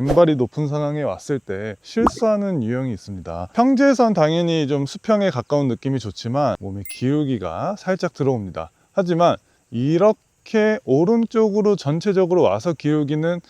왼발이 높은 상황에 왔을 때 실수하는 유형이 있습니다. 평지에선 당연히 좀 수평에 가까운 느낌이 좋지만 몸에 기울기가 살짝 들어옵니다. 하지만 이렇게 오른쪽으로 전체적으로 와서 기울기는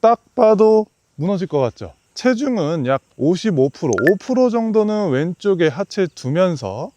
딱 봐도 무너질 것 같죠? 체중은 약 55%, 5% 정도는 왼쪽에 하체 두면서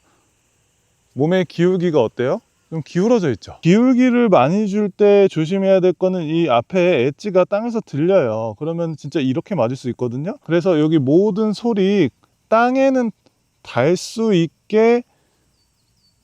몸의 기울기가 어때요? 좀 기울어져 있죠. 기울기를 많이 줄 때 조심해야 될 거는 이 앞에 엣지가 땅에서 들려요. 그러면 진짜 이렇게 맞을 수 있거든요. 그래서 여기 모든 소리 땅에는 닿을 수 있게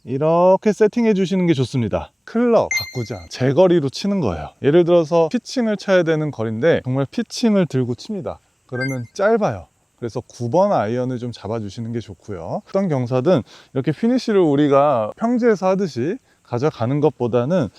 이렇게 세팅해 주시는 게 좋습니다. 클럽 않아. 제거리로 치는 거예요. 예를 들어서 피칭을 쳐야 되는 거리인데 정말 피칭을 들고 칩니다. 그러면 짧아요. 그래서 9번 아이언을 좀 잡아주시는 게 좋고요. 어떤 경사든 이렇게 피니쉬를 우리가 평지에서 하듯이 가져가는 것보다는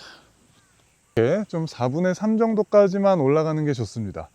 이렇게 좀 4분의 3 정도까지만 올라가는 게 좋습니다.